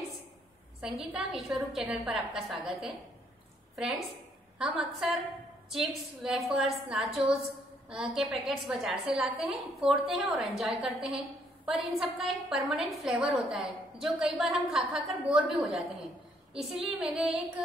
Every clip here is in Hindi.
फ्रेंड्स संगीता विश्वरूप चैनल पर आपका स्वागत है। फ्रेंड्स हम अक्सर चिप्स वेफर्स नाचोस के पैकेट्स बाज़ार से लाते हैं, फोड़ते हैं और एंजॉय करते हैं। पर इन सब का एक परमानेंट फ्लेवर होता है, जो कई बार हम खा खा कर बोर भी हो जाते हैं। इसीलिए मैंने एक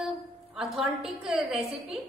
ऑथेंटिक रेसिपी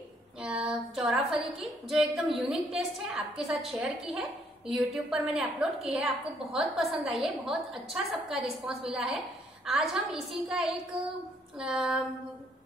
चौराफली की, जो एकदम यूनिक टेस्ट है, आपके साथ शेयर की है। यूट्यूब पर मैंने अपलोड की है, आपको बहुत पसंद आई है, बहुत अच्छा सबका रिस्पांस मिला है। आज हम इसी का एक आ,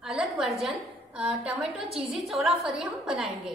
अलग वर्जन टमाटो चीजी चौरा फरी हम बनाएँगे।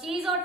चीज़ और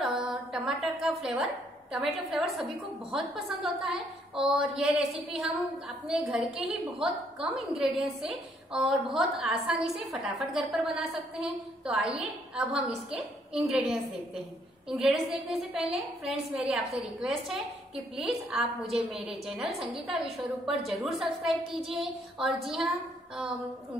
टमाटर का फ्लेवर टमाटो फ्लेवर सभी को बहुत पसंद होता है और यह रेसिपी हम अपने घर के ही बहुत कम इंग्रेडिएंट्स से और बहुत आसानी से फटाफट घर पर बना सकते हैं। तो आइए अब हम इसके इंग्रेडिएंट्स देखते हैं। इंग्रेडिएंट्स देखने से पहले फ्रेंड्स मेरी आपसे रिक्वेस्ट है कि प्लीज़ आप मुझे मेरे चैनल संगीता विश्वरूप पर ज़रूर सब्सक्राइब कीजिए। और जी हाँ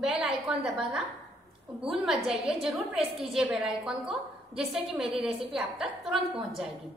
बेल आइकॉन दबाना भूल मत जाइए। ज़रूर प्रेस कीजिए बेल आइकॉन को, जिससे कि मेरी रेसिपी आप तक तुरंत पहुँच जाएगी।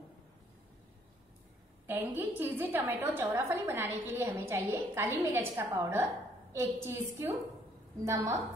टेंगी चीजी टमाटो चौराफली बनाने के लिए हमें चाहिए काली मिर्च का पाउडर एक चीज़ क्यूब नमक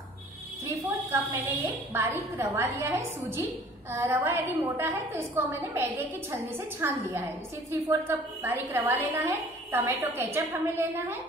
थ्री फोर्थ कप मैंने ये बारीक रवा लिया है, सूजी रवा यदि मोटा है तो इसको मैंने मैदे की छलनी से छान लिया है। इसे थ्री फोर्थ कप बारीक रवा लेना है, टमाटो केचप हमें लेना है,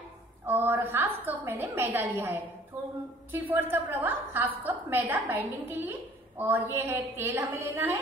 और हाफ़ कप मैंने मैदा लिया है। तो थ्री फोर्थ कप रवा हाफ़ कप मैदा बाइंडिंग के लिए, और ये है, तेल हमें लेना है,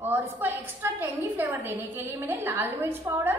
और इसको एक्स्ट्रा टेंगी फ्लेवर देने के लिए मैंने लाल मिर्च पाउडर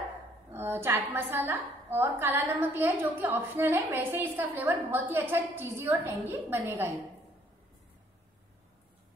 चाट मसाला, और काला नमक लिया है, जो कि ऑप्शनल है। वैसे इसका फ्लेवर बहुत ही अच्छा चीजी और टेंगी बनेगा ही।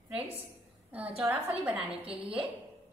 फ्रेंड्स चौराफली बनाने के लिए,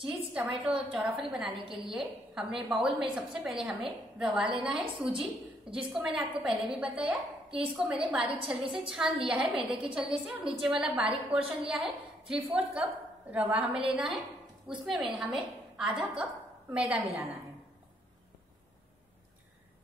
चीज़, टमाटो चौराफली बनाने के लिए हमने बाउल में सबसे पहले हमें रवा लेना है, सूजी, जिसको मैंने आपको पहले भी बताया कि इसको मैंने बारीक छलनी से छान लिया है, मैदे के छलनी से, और नीचे वाला बारीक पोर्शन लिया है थ्री फोर्थ कप रवा हमें लेना है, उसमें मैंने हमें आधा कप मैदा मिलाना है।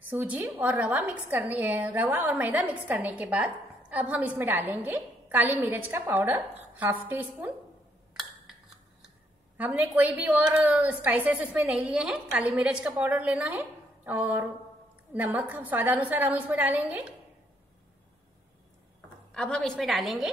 सूजी और रवा मिक्स करने, रवा और मैदा मिक्स करने के बाद अब हम इसमें डालेंगे काली मिर्च का पाउडर हाफ़ टी स्पून हमने कोई भी और स्पाइसेस इसमें नहीं लिए हैं। काली मिर्च का पाउडर लेना है और नमक हम स्वादानुसार हम इसमें डालेंगे। अब हम इसमें डालेंगे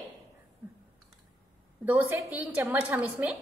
दो से तीन चम्मच हम इसमें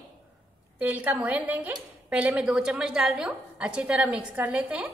तेल का मोयन देंगे। पहले मैं दो चम्मच डाल रही हूँ, अच्छी तरह मिक्स कर लेते हैं।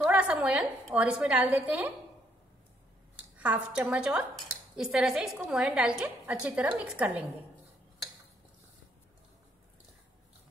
थोड़ा सा मोयन और इसमें डाल देते हैं। हाफ़ चम्मच और इस तरह से इसको मोयन डाल के अच्छी तरह मिक्स कर लेंगे।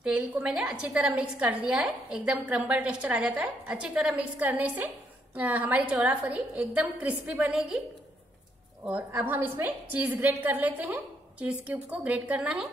तेल को मैंने अच्छी तरह मिक्स कर दिया है। एकदम क्रम्बल टेक्स्चर आ जाता है। अच्छी तरह मिक्स करने से हमारी चौड़ा फरी एकदम क्रिस्पी बनेगी। और अब हम इसमें चीज़ ग्रेट कर लेते हैं। चीज़ क्यूब को ग्रेट करना है।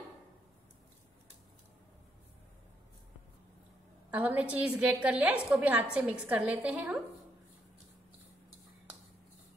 अब हमने चीज़ ग्रेट कर लिया इसको भी हाथ से मिक्स कर लेते हैं हम।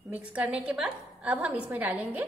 मिक्स करने के बाद अब हम इसमें डालेंगे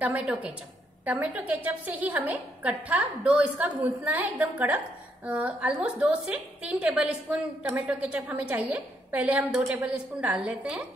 टमाटो केचप टमाटो केचप से ही हमें कट्ठा डो इसका गूंथना है एकदम कड़क। ऑलमोस्ट दो से तीन टेबल स्पून टमेटो केचप हमें चाहिए। पहले हम दो टेबल स्पून डाल लेते हैं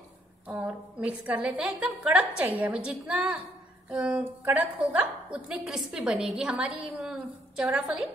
और मिक्स कर लेते हैं। एकदम कड़क चाहिए हमें। जितना कड़क होगा, उतनी क्रिस्पी बनेगी। हमारी चौराफली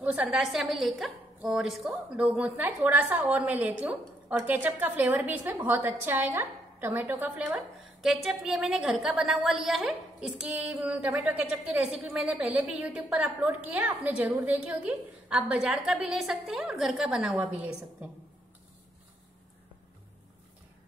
उस अंदाज से हमें लेकर और इसको डो गूंथना है। थोड़ा सा और मैं लेती हूँ। और केचप का फ्लेवर भी इसमें बहुत अच्छा आएगा। टमाटो का फ्लेवर। केचप ये मैंने घर का बना हुआ लिया है। इसकी टमाटो केचप की रेसिपी मैंने पहले भी यूट्यूब पर अपलोड की है। आपने ज़रूर देखी होगी। आप बाज़ार का भी ले सकते हैं और घर का बना हुआ भी ले सकते हैं।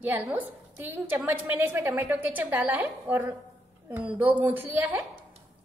ये ऑलमोस्ट तीन चम्मच मैंने इसमें टमाटो केचप डाला है और दो गूंथ लिया है।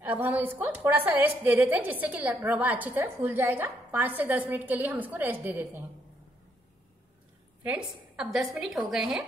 अब हम इसको थोड़ा सा रेस्ट दे देते हैं, जिससे कि रवा अच्छी तरह फूल जाएगा। पाँच से दस मिनट के लिए हम इसको रेस्ट दे देते हैं। फ्रेंड्स अब दस मिनट हो गए हैं।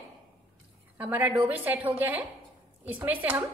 हमारा डो भी सेट हो गया है। इसमें से हम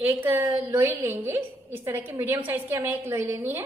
एक लोई लेंगे। इस तरह की मीडियम साइज़ की हमें एक लोई लेनी है।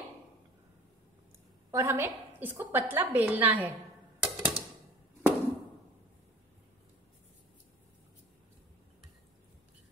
और हमें इसको पतला बेलना है।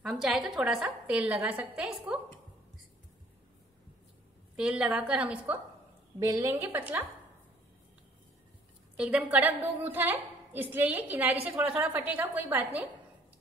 हम चाहे तो थोड़ा सा तेल लगा सकते हैं इसको। तेल लगाकर हम इसको बेल लेंगे पतला। एकदम कड़क डो गूथा है। इसलिए ये किनारे से थोड़ा थोड़ा फटेगा, कोई बात नहीं।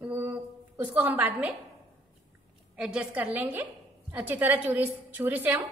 उसको हम बाद में एडजस्ट कर लेंगे। अच्छी तरह चूरी छुरी से हम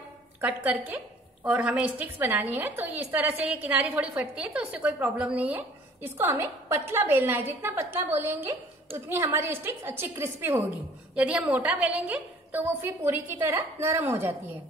कट करके और हमें स्टिक्स बनानी है तो इस तरह से ये किनारी थोड़ी फटती है तो उससे कोई प्रॉब्लम नहीं है। इसको हमें पतला बेलना है। जितना पतला बोलेंगे, उतनी हमारी स्टिक्स अच्छी क्रिस्पी होगी। यदि हम मोटा बेलेंगे तो वो फिर पूरी की तरह नरम हो जाती है।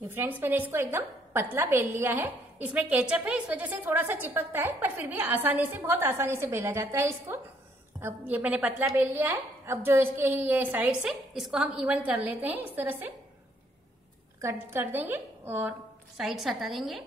ये फ्रेंड्स मैंने इसको एकदम पतला बेल लिया है। इसमें केचप है, इस वजह से थोड़ा सा चिपकता है, पर फिर भी आसानी से, बहुत आसानी से बेला जाता है इसको। अब ये मैंने पतला बेल लिया है। अब जो इसके ही ये साइड से इसको हम इवन कर लेते हैं इस तरह से। कट, कर देंगे और साइड से हटा देंगे।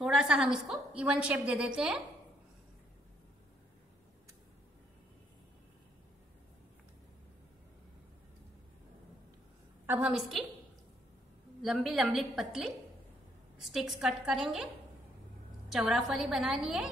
थोड़ा सा हम इसको इवन शेप दे देते हैं। अब हम इसकी लंबी लंबी पतली स्टिक्स कट करेंगे। चौरा फली बनानी है।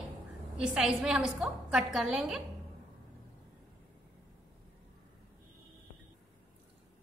इस साइज़ में हम इसको कट कर लेंगे।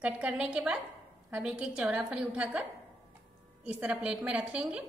कट करने के बाद हम एक एक चौरा फली उठाकर इस तरह प्लेट में रख लेंगे।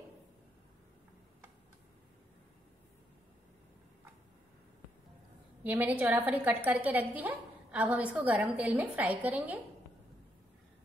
ये मैंने चौरा फली कट करके रख दी है। अब हम इसको गरम तेल में फ्राई करेंगे।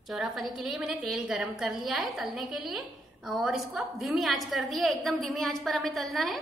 चौरा फली के लिए मैंने तेल गरम कर लिया है तलने के लिए। और इसको आप धीमी आँच कर दिए, एकदम धीमी आँच पर हमें तलना है।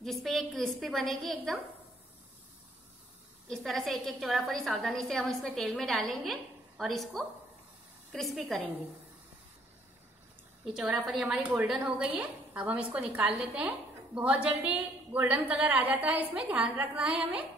जिसपे ये क्रिस्पी बनेगी एकदम। इस तरह से एक एक चौरा फली सावधानी से हम इसमें तेल में डालेंगे और इसको क्रिस्पी करेंगे। ये चौरा फली हमारी गोल्डन हो गई है। अब हम इसको निकाल लेते हैं। बहुत जल्दी गोल्डन कलर आ जाता है इसमें। ध्यान रखना है हमें।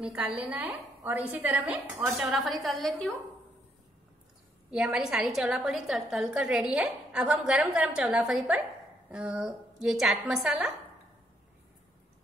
निकाल लेना है। और इसी तरह मैं और चौरा फली तल लेती हूँ। ये हमारी सारी चौलाफली तल कर रेडी है। अब हम गरम गरम चौलाफली पर ये चाट मसाला,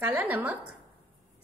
काला नमक,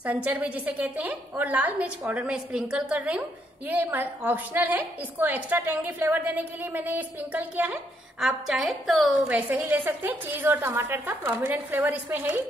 संचर भी जिसे कहते हैं, और लाल मिर्च पाउडर में स्प्रिंकल कर रही हूँ। ये ऑप्शनल है। इसको एक्स्ट्रा टेंगी फ्लेवर देने के लिए मैंने ये स्प्रिंकल किया है। आप चाहे तो वैसे ही ले सकते हैं। चीज़ और टमाटर का प्रोमिनेंट फ्लेवर इसमें है ही।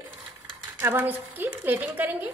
अब हम इसकी प्लेटिंग करेंगे।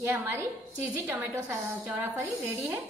ये हमारी चीजी टमाटो चौराफरी रेडी है।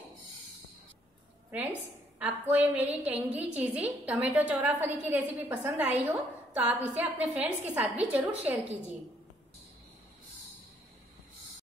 फ्रेंड्स आपको ये मेरी टेंगी चीजी टोमेटो चौराफली की रेसिपी पसंद आई हो तो आप इसे अपने फ्रेंड्स के साथ भी ज़रूर शेयर कीजिए।